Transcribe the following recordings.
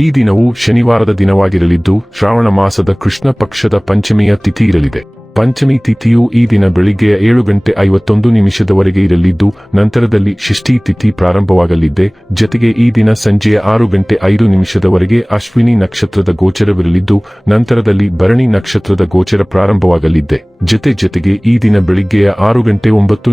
ಈ ದಿನವು ಶನಿವಾರದ ದಿನವಾಗಿರಲಿದ್ದು ಶ್ರಾವಣ ಮಾಸದ ಕೃಷ್ಣ ಪಕ್ಷದ ಪಂಚಮಿಯ ತಿಥಿ ಇರಲಿದೆ. ಪಂಚಮಿ ತಿಥಿಯು ಈ ದಿನ ಬೆಳಿಗ್ಗೆ ಏಳು ಗಂಟೆ ಐವತ್ತೊಂದು ನಿಮಿಷದವರೆಗೆ ಇರಲಿದ್ದು ನಂತರದಲ್ಲಿ ಷಷ್ಠಿ ತಿಥಿ ಪ್ರಾರಂಭವಾಗಲಿದ್ದೆ ಜತೆಗೆ ಈ ದಿನ ಸಂಜೆಯ ಆರು ಗಂಟೆ ಐದು ನಿಮಿಷದವರೆಗೆ ಅಶ್ವಿನಿ ನಕ್ಷತ್ರದ ಗೋಚರವಿರಲಿದ್ದು ನಂತರದಲ್ಲಿ ಭರಣಿ ನಕ್ಷತ್ರದ ಗೋಚರ ಪ್ರಾರಂಭವಾಗಲಿದ್ದೆ ಜತೆ ಜತೆಗೆ ಈ ದಿನ ಬೆಳಿಗ್ಗೆಯ ಆರು ಗಂಟೆ ಒಂಬತ್ತು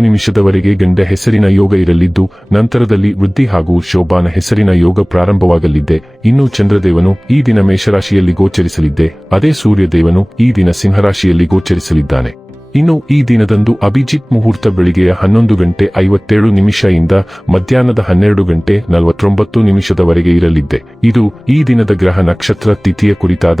ನಿಮಿಷದವರೆಗೆ ಗಂಡ ಹೆಸರಿನ ಯೋಗ ಇರಲಿದ್ದು, ನಂತರದಲ್ಲಿ ವೃದ್ಧಿ ಹಾಗೂ ಶೋಭಾನ ಹೆಸರಿನ ಯೋಗ ಪ್ರಾರಂಭವಾಗಲಿದ್ದೆ ಇನ್ನು ಚಂದ್ರದೇವನು ಈ ದಿನ ಮೇಷರಾಶಿಯಲ್ಲಿ ಗೋಚರಿಸಲಿದ್ದೆ. ಅದೇ ಸೂರ್ಯದೇವನು ಈ ದಿನ ಸಿಂಹರಾಶಿಯಲ್ಲಿ ಗೋಚರಿಸಲಿದ್ದಾನೆ. ಇನ್ನು ಈ ದಿನದಂದು ಅಭಿಜಿತ್ ಮುಹೂರ್ತ ಬೆಳಿಗ್ಗೆಯ ಹನ್ನೊಂದು ಗಂಟೆ ಐವತ್ತೇಳು ನಿಮಿಷದಿಂದ ಮಧ್ಯಾಹ್ನದ ಹನ್ನೆರಡು ಗಂಟೆ ನಲವತ್ತೊಂಬತ್ತು ನಿಮಿಷದವರೆಗೆ ಇರಲಿದ್ದೆ. ಇದು ಈ ದಿನದ ಗ್ರಹ ನಕ್ಷತ್ರ ತಿಥಿಯ ಕುರಿತಾದ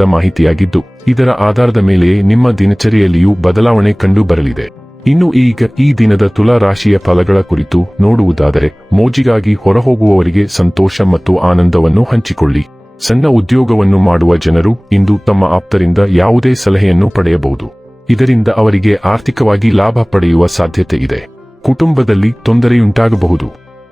ಮಾಹಿತಿಯಾಗಿದ್ದು, ಇದರ ಆಧಾರದ ಮೇಲೆಯೇ ನಿಮ್ಮ ದಿನಚರಿಯಲ್ಲಿಯೂ ಬದಲಾವಣೆ ಕಂಡು ಬರಲಿದೆ ಇನ್ನು ಈಗ ಈ ದಿನದ ತುಲಾ ರಾಶಿಯ ಫಲಗಳ ಕುರಿತು ನೋಡುವುದಾದರೆ, ಮೋಜಿಗಾಗಿ ಹೊರಹೋಗುವವರಿಗೆ ಸಂತೋಷ ಮತ್ತು ಆನಂದವನ್ನು ಹಂಚಿಕೊಳ್ಳಿ. ಸಣ್ಣ ಉದ್ಯೋಗವನ್ನು ಮಾಡುವ ಜನರು ಇಂದು ತಮ್ಮ ಆಪ್ತರಿಂದ ಯಾವುದೇ ಸಲಹೆಯನ್ನು ಪಡೆಯಬಹುದು. ಇದರಿಂದ ಅವರಿಗೆ ಆರ್ಥಿಕವಾಗಿ ಲಾಭ ಪಡೆಯುವ ಸಾಧ್ಯತೆ ಇದೆ. ಕುಟುಂಬದಲ್ಲಿ ತೊಂದರೆಯುಂಟಾಗಬಹುದು.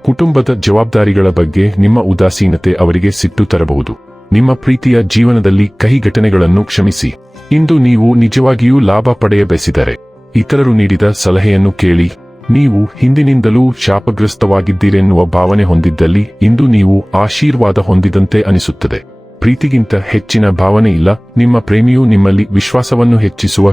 ಕುಟುಂಬದ ಜವಾಬ್ದಾರಿಗಳ ಬಗ್ಗೆ ನಿಮ್ಮ ಉದಾಸೀನತೆ ಅವರಿಗೆ ಸಿಟ್ಟು ತರಬಹುದು. ನಿಮ್ಮ ಪ್ರೀತಿಯ ಜೀವನದಲ್ಲಿ ಕಹಿ ಘಟನೆಗಳನ್ನು ಕ್ಷಮಿಸಿ. ಇಂದು ನೀವು ನಿಜವಾಗಿಯೂ ಲಾಭ ಪಡೆಯಬಯಸಿದರೆ ಇತರರು ನೀಡಿದ ಸಲಹೆಯನ್ನು ಕೇಳಿ, ನೀವು ಹಿಂದಿನಿಂದಲೂ ಶಾಪಗ್ರಸ್ತವಾಗಿದ್ದೀರೆನ್ನುವ ಭಾವನೆ ಹೊಂದಿದ್ದಲ್ಲಿ ಇಂದು ನೀವು ಆಶೀರ್ವಾದ ಹೊಂದಿದಂತೆ ಅನಿಸುತ್ತದೆ. ಪ್ರೀತಿಗಿಂತ ಹೆಚ್ಚಿನ ಭಾವನೆ ಇಲ್ಲ. ನಿಮ್ಮ ಪ್ರೇಮಿಯು ನಿಮ್ಮಲ್ಲಿ ವಿಶ್ವಾಸವನ್ನು ಹೆಚ್ಚಿಸುವ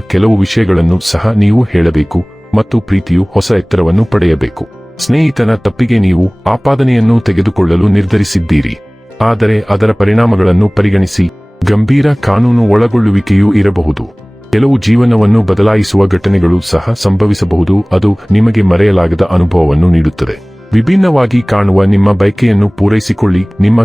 ಕೆಲವು ವಿಷಯಗಳನ್ನು ಸಹ ನೀವು ಹೇಳಬೇಕು ಮತ್ತು ಪ್ರೀತಿಯು ಹೊಸ ಎತ್ತರವನ್ನು ಪಡೆಯಬೇಕು. ಸ್ನೇಹಿತನ ತಪ್ಪಿಗೆ ನೀವು ಆಪಾದನೆಯನ್ನು ತೆಗೆದುಕೊಳ್ಳಲು ನಿರ್ಧರಿಸಿದ್ದೀರಿ. ಆದರೆ ಅದರ ಪರಿಣಾಮಗಳನ್ನು ಪರಿಗಣಿಸಿ ಗಂಭೀರ ಕಾನೂನು ಒಳಗೊಳ್ಳುವಿಕೆಯೂ ಇರಬಹುದು. ಕೆಲವು ಜೀವನವನ್ನು ಬದಲಾಯಿಸುವ ಘಟನೆಗಳು ಸಹ ಸಂಭವಿಸಬಹುದು. ಅದು ನಿಮಗೆ ಮರೆಯಲಾಗದ ಅನುಭವವನ್ನು ನೀಡುತ್ತದೆ. ವಿಭಿನ್ನವಾಗಿ ಕಾಣುವ ನಿಮ್ಮ ಬಯಕೆಯನ್ನು ಪೂರೈಸಿಕೊಳ್ಳಿ, ನಿಮ್ಮ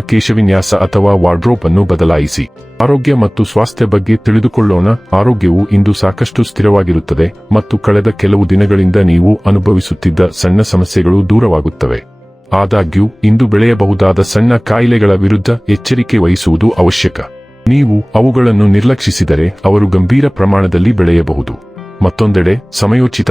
ಕೇಶವಿನ್ಯಾಸ ಅಥವಾ ವಾರ್ಡ್ರೋಬ್ ಅನ್ನು ಬದಲಾಯಿಸಿ. ಆರೋಗ್ಯ ಮತ್ತು ಸ್ವಾಸ್ಥ್ಯ ಬಗ್ಗೆ ತಿಳಿದುಕೊಳ್ಳೋಣ, ಆರೋಗ್ಯವು ಇಂದು ಸಾಕಷ್ಟು ಸ್ಥಿರವಾಗಿರುತ್ತದೆ ಮತ್ತು ಕಳೆದ ಕೆಲವು ದಿನಗಳಿಂದ ನೀವು ಅನುಭವಿಸುತ್ತಿದ್ದ ಸಣ್ಣ ಸಮಸ್ಯೆಗಳು ದೂರವಾಗುತ್ತವೆ. ಆದಾಗ್ಯೂ, ಇಂದು ಬೆಳೆಯಬಹುದಾದ ಸಣ್ಣ ಕಾಯಿಲೆಗಳ ವಿರುದ್ಧ ಎಚ್ಚರಿಕೆ ವಹಿಸುವುದು ಅವಶ್ಯಕ. ನೀವು ಅವುಗಳನ್ನು ನಿರ್ಲಕ್ಷಿಸಿದರೆ ಅವರು ಗಂಭೀರ ಪ್ರಮಾಣದಲ್ಲಿ ಬೆಳೆಯಬಹುದು. ಮತ್ತೊಂದೆಡೆ ಸಮಯೋಚಿತ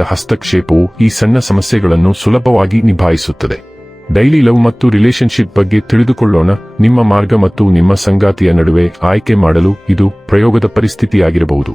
ಹಸ್ತಕ್ಷೇಪವು ಈ ಸಣ್ಣ ಸಮಸ್ಯೆಗಳನ್ನು ಸುಲಭವಾಗಿ ನಿಭಾಯಿಸುತ್ತದೆ. ಡೈಲಿ ಲವ್ ಮತ್ತು ರಿಲೇಶನ್ಶಿಪ್ ಬಗ್ಗೆ ತಿಳಿದುಕೊಳ್ಳೋಣ. ನಿಮ್ಮ ಮಾರ್ಗ ಮತ್ತು ನಿಮ್ಮ ಸಂಗಾತಿಯ ನಡುವೆ ಆಯ್ಕೆ ಮಾಡಲು ಇದು ಪ್ರಯೋಗದ ಪರಿಸ್ಥಿತಿಯಾಗಿರಬಹುದು.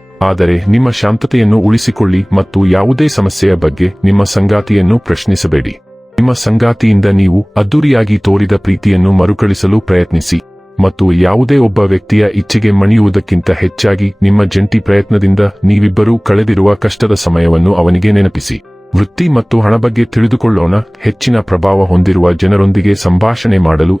ಆದರೆ ನಿಮ್ಮ ಶಾಂತತೆಯನ್ನು ಉಳಿಸಿಕೊಳ್ಳಿ ಮತ್ತು ಯಾವುದೇ ಸಮಸ್ಯೆಯ ಬಗ್ಗೆ ನಿಮ್ಮ ಸಂಗಾತಿಯನ್ನು ಪ್ರಶ್ನಿಸಬೇಡಿ. ನಿಮ್ಮ ಸಂಗಾತಿಯಿಂದ ನೀವು ಅದ್ದೂರಿಯಾಗಿ ತೋರಿದ ಪ್ರೀತಿಯನ್ನು ಮರುಕಳಿಸಲು ಪ್ರಯತ್ನಿಸಿ. ಮತ್ತು ಯಾವುದೇ ಒಬ್ಬ ವ್ಯಕ್ತಿಯ ಇಚ್ಛೆಗೆ ಮಣಿಯುವುದಕ್ಕಿಂತ ಹೆಚ್ಚಾಗಿ ನಿಮ್ಮ ಜಂಟಿ ಪ್ರಯತ್ನದಿಂದ ನೀವಿಬ್ಬರೂ ಕಳೆದಿರುವ ಕಷ್ಟದ ಸಮಯವನ್ನು ಅವನಿಗೆ ನೆನಪಿಸಿ. ವೃತ್ತಿ ಮತ್ತು ಹಣ ಬಗ್ಗೆ ತಿಳಿದುಕೊಳ್ಳೋಣ. ಹೆಚ್ಚಿನ ಪ್ರಭಾವ ಹೊಂದಿರುವ ಜನರೊಂದಿಗೆ ಸಂಭಾಷಣೆ ಮಾಡಲು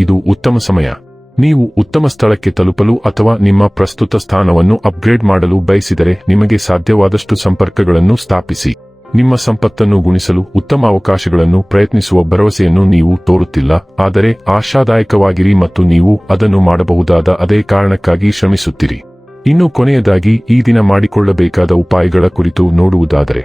ಇದು ಉತ್ತಮ ಸಮಯ. ನೀವು ಉತ್ತಮ ಸ್ಥಳಕ್ಕೆ ತಲುಪಲು ಅಥವಾ ನಿಮ್ಮ ಪ್ರಸ್ತುತ ಸ್ಥಾನವನ್ನು ಅಪ್ಗ್ರೇಡ್ ಮಾಡಲು ಬಯಸಿದರೆ ನಿಮಗೆ ಸಾಧ್ಯವಾದಷ್ಟು ಸಂಪರ್ಕಗಳನ್ನು ಸ್ಥಾಪಿಸಿ. ನಿಮ್ಮ ಸಂಪತ್ತನ್ನು ಗುಣಿಸಲು ಉತ್ತಮ ಅವಕಾಶಗಳನ್ನು ಪ್ರಯತ್ನಿಸುವ ಭರವಸೆಯನ್ನು ನೀವು ತೋರುತ್ತಿಲ್ಲ, ಆದರೆ ಆಶಾದಾಯಕವಾಗಿರಿ ಮತ್ತು ನೀವು ಅದನ್ನು ಮಾಡಬಹುದಾದ ಅದೇ ಕಾರಣಕ್ಕಾಗಿ ಶ್ರಮಿಸುತ್ತೀರಿ. ಇನ್ನು ಕೊನೆಯದಾಗಿ, ಈ ದಿನ ಮಾಡಿಕೊಳ್ಳಬೇಕಾದ ಉಪಾಯಗಳ ಕುರಿತು ನೋಡುವುದಾದರೆ,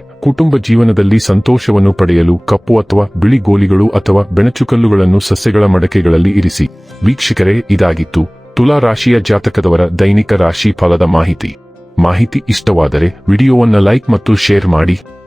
ಕುಟುಂಬ ಜೀವನದಲ್ಲಿ ಸಂತೋಷವನ್ನು ಪಡೆಯಲು ಕಪ್ಪು ಅಥವಾ ಬಿಳಿ ಗೋಲಿಗಳು ಅಥವಾ ಬೆಣಚುಕಲ್ಲುಗಳನ್ನು ಸಸ್ಯಗಳ ಮಡಕೆಗಳಲ್ಲಿ ಇರಿಸಿ. ವೀಕ್ಷಕರೇ, ಇದಾಗಿತ್ತು ತುಲಾ ರಾಶಿಯ ಜಾತಕದವರ ದೈನಿಕ ರಾಶಿ ಫಲದ ಮಾಹಿತಿ. ಮಾಹಿತಿ ಇಷ್ಟವಾದರೆ, ವಿಡಿಯೋವನ್ನು ಲೈಕ್ ಮತ್ತು ಶೇರ್ ಮಾಡಿ.